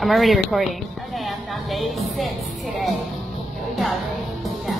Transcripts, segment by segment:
I'm already recording. Okay, I'm on day six today. Here we go. Here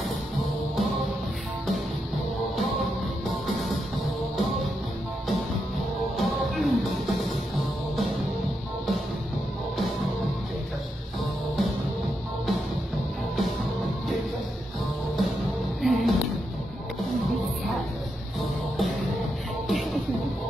we go.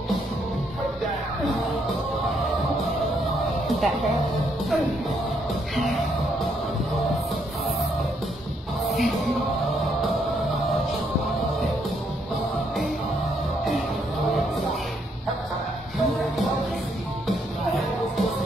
better.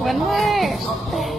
One more.